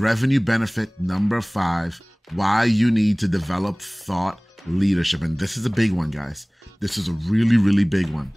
revenue benefit number five why you need to develop thought leadership. And this is a big one, guys. This is a really, really big one.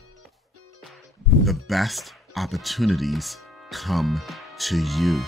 The best opportunities come to you.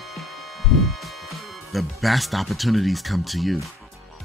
The best opportunities come to you.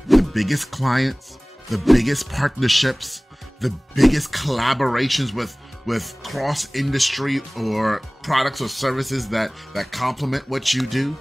The biggest clients, the biggest partnerships, the biggest collaborations with with cross industry or products or services that that complement what you do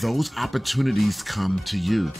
those opportunities come to you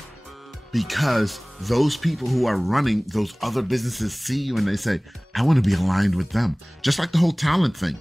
because those people who are running those other businesses see you and they say i want to be aligned with them. Just like the whole talent thing.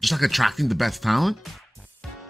Just like attracting the best talent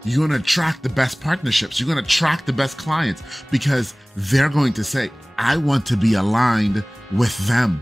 you're going to attract the best partnerships. You're going to attract the best clients because they're going to say i want to be aligned with them.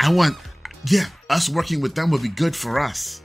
I want yeah us working with them would be good for us